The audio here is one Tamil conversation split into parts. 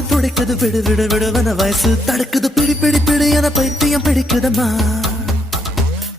தொடுவென துடிக்குது விடு விடு விடுவன வயசு. தடுக்குது பிடி பிடி பிடி என பைத்தியம் பிடிக்குதம்மா.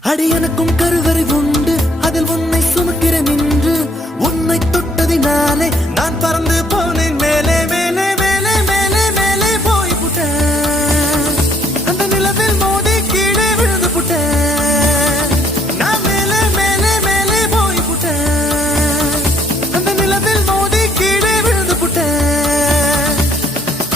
அடி எனக்கும் கருவறை உண்டு. அதில் உன்னை சுமக்கிறேன் நின்று உன்னை தொட்டதினாலே நான் பறந்து போனேன் மேலே மேலே.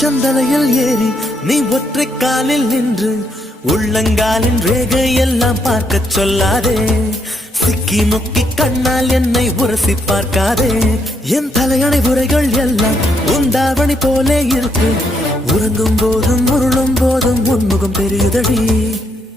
என் ஏறி நீ ஒற்றை காலில் நின்று உள்ளங்காலின் ரேகை எல்லாம் பார்க்கச் சொல்லாதே. சிக்கி முக்கி கண்ணால் என்னை உரசி பார்க்காதே. என் தலையணை உரைகள் எல்லாம் உந்தாவணி போலே இருக்கு. உறங்கும் போதும் உருளும் போதும் உன்முகம் தெரியுதடி.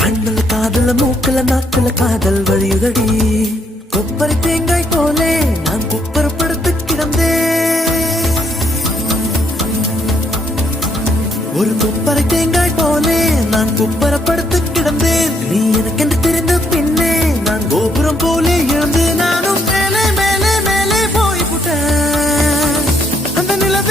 கண்ணுல காதல மூக்கல நாக்குல காதல் வழியுதடி. கொப்பரை தேங்காய் போலே நான் ஒரு குப்பரை தேங்காய் போலே நான் குப்பரப்படுத்து கிடந்தேன். நீ எனக்கென்று தெரிந்த பின்னே நான் கோபுரம் போலே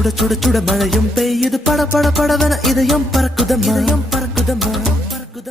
சுட சுட சுட மழையும் பெய்யுது. பட பட படவென இதயம் பறக்குதம் இதயம் பறக்குதம்மா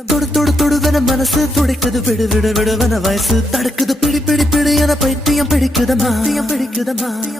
தொடு தொடு தொடுவென மனசு துடிக்குது. விடு விடு விடுவென வயசு தடுக்குது. பிடி பிடி பிடி என பைத்தியம் பிடிக்குதம்மா பைத்தியம்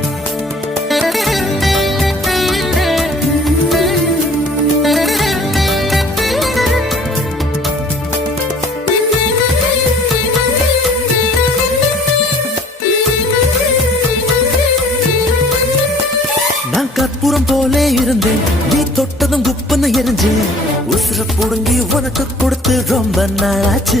போலே நீ தொட்டதும் குப்புன்னு எரிஞ்சேன் உசுர புடுங்கி உனக்கு கொடுத்து ரொம்ப நாளாச்சு.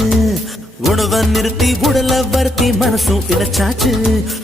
உணவை நிறுத்தி உடல வருத்தி மனசும் இழைச்சாச்சு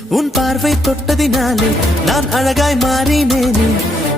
உன் பார்வை தொட்டதினாலே நான் அழகாய் மாறினேனே.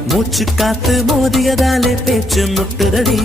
மூச்சு காத்து மோதியதாலே பேச்சு முட்டுதடி.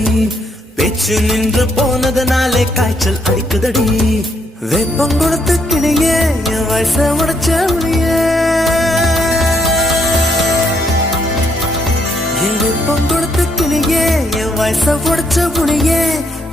பேச்சு நின்று போனதனாலே காய்ச்சல் அடிக்குதடி. வெப்பம் கொடுத்து கிளியே என் வயச உடைச்ச உளியே என் கிளியே என் வயச உடைச்ச புளியே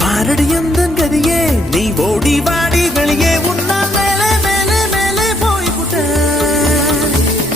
பாரடி எந்த கதியே நீ ஓடி வாடி வெளியே உன்னால் மேலே மேலே மேலே போய் புட்ட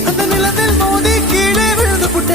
அந்த நிலவில் மோதி கீழே விழுந்து புட்ட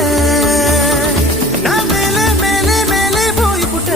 நான் மேலே மேலே மேலே போய் புட்ட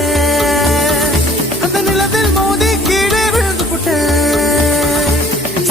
அந்த நிலவில் மோதி கீழே விழுந்து புட்ட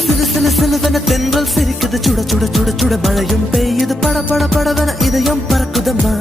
சில சில சிலவென தென்றல் சிரிக்குது. சுட சுட சுட சுட மழையும் பெய்யுது. பட பட படவென இதயம் பறக்குதம்மா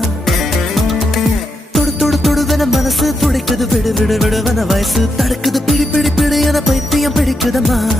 மனசு துடிக்குது விடு விடு விடுவென வயசு. தடுக்குது பிடி பிடி பிடி என பைத்தியம் பிடிக்குதம்மா.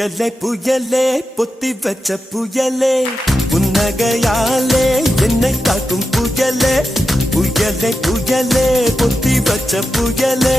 புயலே புயலே பொத்தி வச்ச புயலே. புன்னகையாலே என்னை காக்கும் புயலே. புயலே புயலே பொத்தி வச்ச புயலே.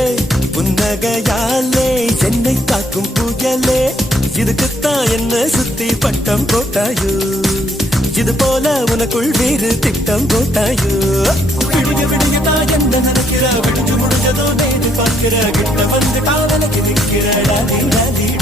புன்னகையாலே என்னை காக்கும் புயலே. இதுக்குத்தான் என்ன சுத்தி பட்டம் போட்டாயோ? இது போல உனக்குள் வேறு திட்டம் போட்டாயோ? விடிய விடிய என்ன நினைக்கிற விடிஞ்சு முடிஞ்சதோ நேரு பார்க்கிற கிட்ட வந்து காதலுக்கு நிற்கிற டாலி டாலிடோ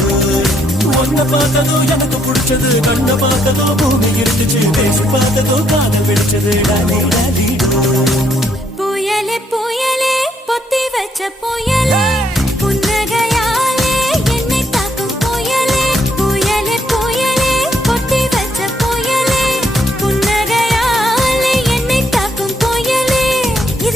பொண்ண பார்த்ததோ எனக்கு பிடிச்சது. கண்ண பார்த்ததோ பூமி இருந்துச்சு. பேசி பார்த்ததோ காதல் பிடிச்சது புயலே புயலே பொத்தி வச்ச புயலே.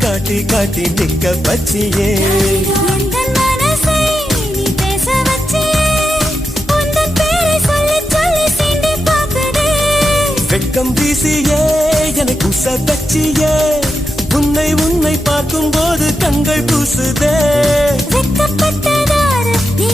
காட்டி காட்டி நிக்க பச்சியே வெக்கம் வீசியே எனக்கு சதச்சியே உன்னை உன்னை பார்க்கும் போது கண்கள் பூசுதே.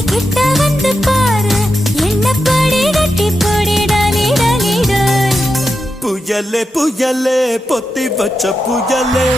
கிட்ட வந்து பாரு. என்ன பாடி கட்டி போடிடாலே புயலே புயலே பொத்தி வச்ச புயலே.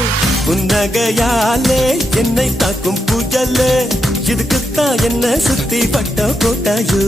புன்னகையாலே என்னை தாக்கும் புயலே இதுக்குத்தான் என்ன சுத்தி பட்ட போட்டாயோ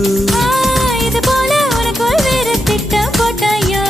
இது போல உனக்கு வேறு திட்டம் போட்டாயோ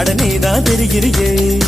அடனேதான் தெரிகிறியே.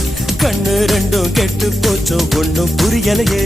கண்ணு ரெண்டும் கெட்டு போச்சோ ஒன்றும் புரியலையே.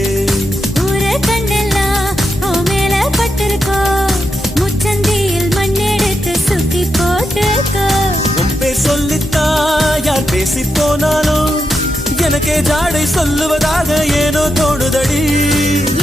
சொல்லித்தான் யார் பேசி போனாலும் எனக்கே ஜாடை சொல்லுவதாக ஏனோ தோணுதடி.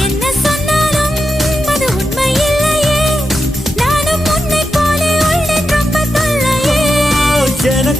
என்ன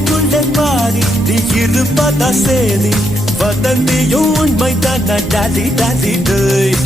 எனக்குள்ளே மாறி நீ இருப்பதா சேரி வதந்தியும் உண்மைதான்? நான் டாலி டாலி டேய்.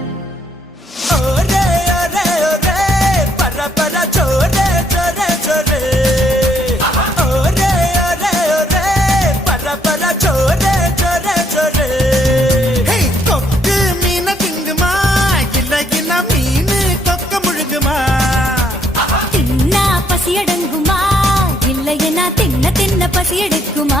பசி எடுக்குமா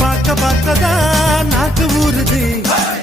பார்க்க பார்க்கதான் நாக்கு ஊறுது.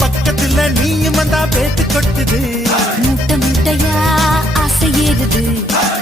பக்கத்துல நீயும் வந்தா பேத்து கொட்டுது. முட்டை முட்டையா ஆசை ஏறுது.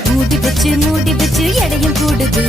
மூடி வச்சு மூடி வச்சு எடையும் கூடுது.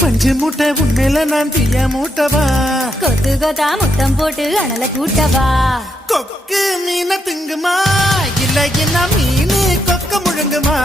பஞ்சு மூட்டை உண்மையில நான் தீய மூட்டவா? கொத்து கொத்தா முத்தம் போட்டு அனல கூட்டவா? கொக்கு மீனை திங்குமா? இல்ல என்ன மீனு கொக்க முழுங்குமா?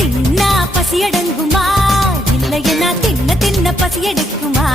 தின்னா பசி அடங்குமா இல்லைன்னா தின்ன தின்ன பசி எடுக்குமா?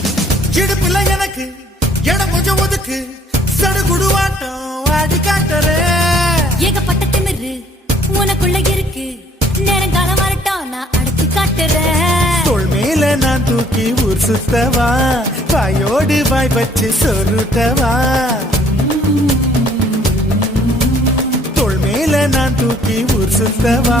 தூக்கி ஊர் சுத்தவா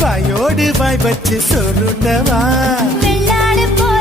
வாயோடு வாய் வச்சு சொருட்டவா வெள்ளாடு போல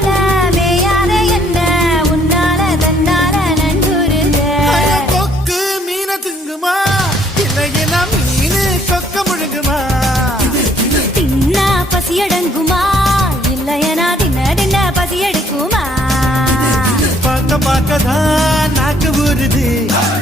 பார்க்கதான் நாக்கு ஊறுது?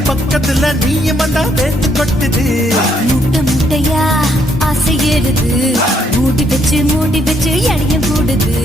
பக்கத்துல நீயும் வந்தா பேத்து கொட்டுது. முட்டை முட்டையா ஆசை ஏறுது மூடி வச்சு மூடி வச்சு எடையும் கூடுது.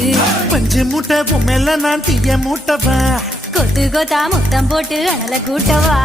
பஞ்சு மூட்டை பொம்மையில நான் தீய மூட்டவா? கொத்து கொத்தா முத்தம் போட்டு அனல கூட்டவா?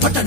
பண்ண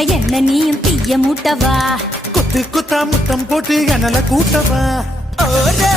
மூட்டை என்ன நீயும் தீய மூட்டவா? கொத்து கொத்தா முத்தம் போட்டு அனல கூட்டவா? ஒரே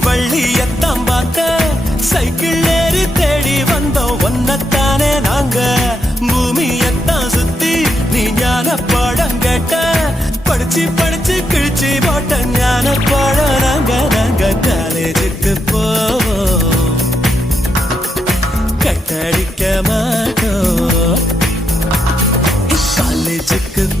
காலேஜுக்கு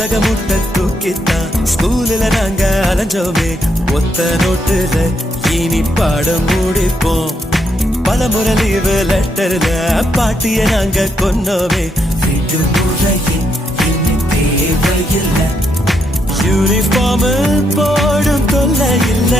புத்தக முட்டை தூக்கித்தான் ஸ்கூலில் நாங்க அலைஞ்சோமே. ஒத்த நோட்டுல இனி பாடம் முடிப்போம். பல முறை லீவு லெட்டர்ல பாட்டிய நாங்க கொன்னோமே. விடுமுறையில் இனி தேவையில்லை. யூனிஃபார்ம் போடும் தொல்லை இல்ல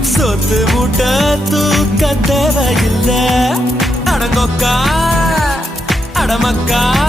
சொத்து மூட்ட தூக்க தேவையில்லை. அடங்கொக்கா அடமக்கா.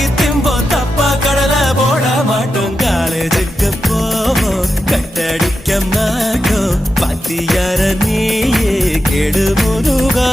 கடலை வாங்கி தப்பா கடல போட மாட்டோம். காலேஜுக்கு போவோம் கட்டடிக்க மாட்டோம். பத்தியார நீயே கெடு முருகா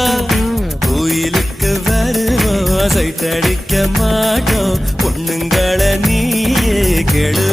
கோயிலுக்கு வருவோம் சைட்டடிக்க மாட்டோம். பொண்ணுங்களை நீயே கெடு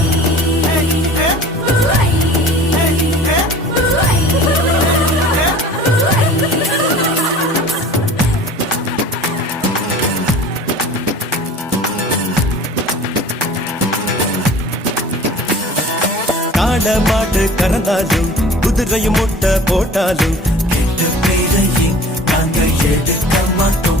காட மாட்டு கறந்தாலும் குதிரையும் முட்டை போட்டாலும் கெட்ட பேரையும் நாங்க எடுக்க மாட்டோம்.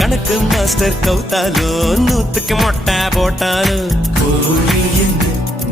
கணக்கு மாஸ்டர் கவுத்தாலும் நூத்துக்கு மொட்டை போட்டாலும் கோழி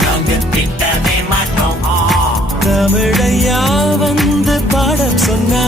நாங்க திட்டவே மாட்டோம். தமிழையா வந்து பாடம் சொன்னா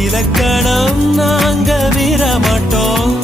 இலக்கணம் நாங்க மீற மாட்டோம்.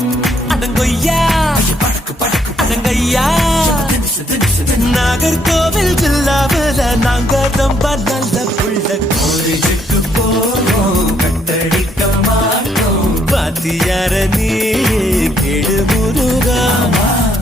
அடங்கொய்யா படக்கு படக்கு அடங்கய்யா நாகர்கோவில் ஜில்லாவில் நாங்க ரொம்ப நல்ல புள்ள. கோரிஜுக்கு போவோம் கட்டடிக்க மாட்டோம். பாத்தியார நீ கெடு முருகா.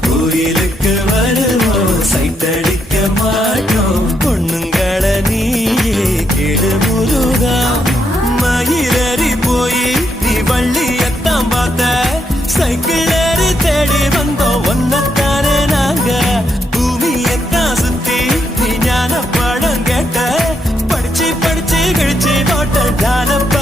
கோயிலுக்கு வருவோம் சைட்டடிக்க மாட்டோம்.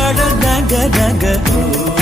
ஞான பாடம் நாங்க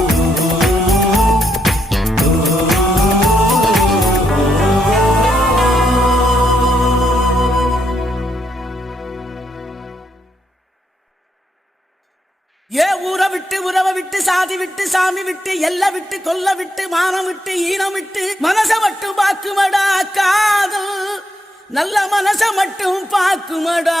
விட்டு சாமி விட்டு எல்லை விட்டு கொல்ல விட்டு மானம் விட்டு ஈனம் விட்டு மனச மட்டும் பாக்குமடா காதல். நல்ல மனச மட்டும் பாக்குமடா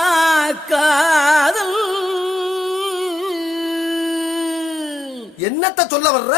காதல். என்னத்த சொல்ல வர்ற?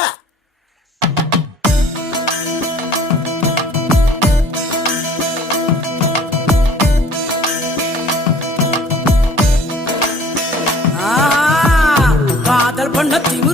பண்ண இருக்கா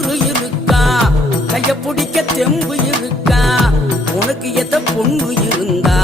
கைய பிடிக்க தெம்பு இருக்கா? உனக்கு எத்த பொண்ணு இருந்தா?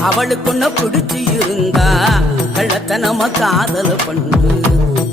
அவளுக்கு ஒன்ன பிடிச்சு இருந்தா? கள்ளத்தனம காதல் பண்ணு.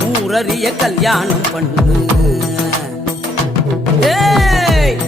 ஊரறிய கல்யாணம் பண்ணு.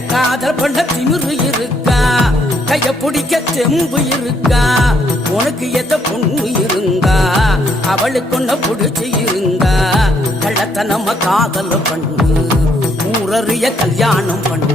காதல் பண்ண திமிரு இருக்கா? கைய பிடிக்க தெம்பு இருக்கா? உனக்கு எத பொண்ணு இருந்தா? அவளுக்கு ஒன்ன பிடிச்சு இருந்தா? கள்ளத்தனம காதல் பண்ணு. முரறிய கல்யாணம் பண்ணு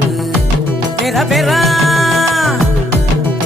பெற பெறா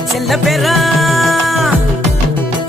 செல்ல பெறா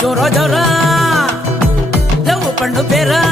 ஜோரா ஜோரா. லவ் பண்ணு பெறா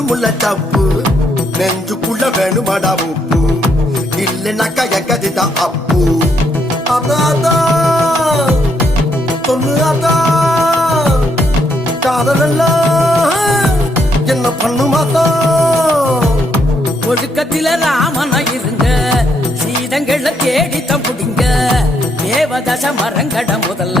தேவதச மரங்கட முதல்ல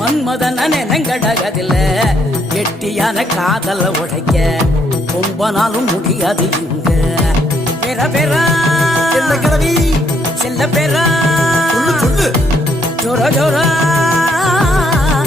மன்மதன நினங்கடகதில கெட்டியான காதல உடைக்க ரொம்ப நாளும் முடியாது இங்க. பெற பெறா என்ன கிழவி செல்ல பெறா சொல்லு சொல்லு. ஜோர ஜோரா.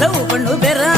லவ் பண்ணு பெறா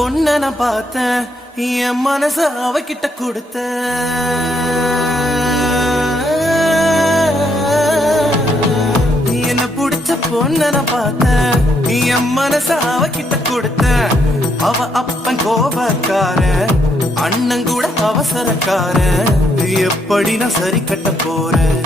பொண்ண நான் பார்த்தேன். என் மனச அவகிட்ட கொடுத்த என்ன பிடிச்ச பொண்ண நான் பார்த்தேன். என் மனச அவகிட்ட கொடுத்த அவ அப்பன் கோபக்கார அண்ணன் கூட அவசரக்கார எப்படி நான் சரி கட்ட போறேன்?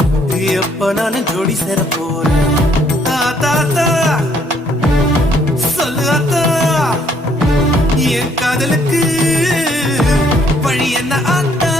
எப்ப நான் ஜோடி சேர போறேன்? தாத்தா தாத்தா சொல்லு தா என் காதலுக்கு வழி என்ன ஆத்தா?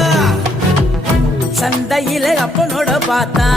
சந்தையில அப்பனோட பார்த்தா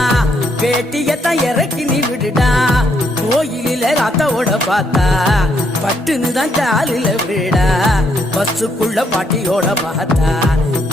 வேட்டியத்தான் இறக்கி நீ விடுடா கோயிலில அத்தாவோட பார்த்தா பட்டுன்னு தான் காலில விடா பஸ்ஸுக்குள்ள பாட்டியோட பார்த்தா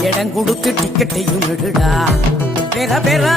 இடம் கொடுத்து டிக்கெட்டையும் விடுடா. பெற பெறா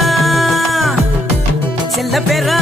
செல்ல பெறா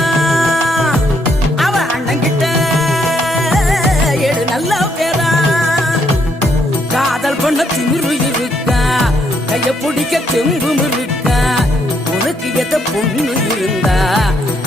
காதல் பண்ண திமிரு இருக்கா கைய பிடிக்க தெம்பும் இருக்கா உனக்கு எத பொண்ணு இருந்தா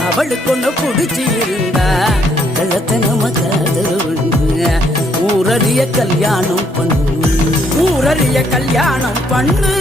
அவளுக்கு ஒண்ணு பிடிச்சி இருந்தா கள்ளத்தனம காதல் ஒண்ணு ஊரறிய கல்யாணம் பண்ணு ஊரறிய கல்யாணம் பண்ணு.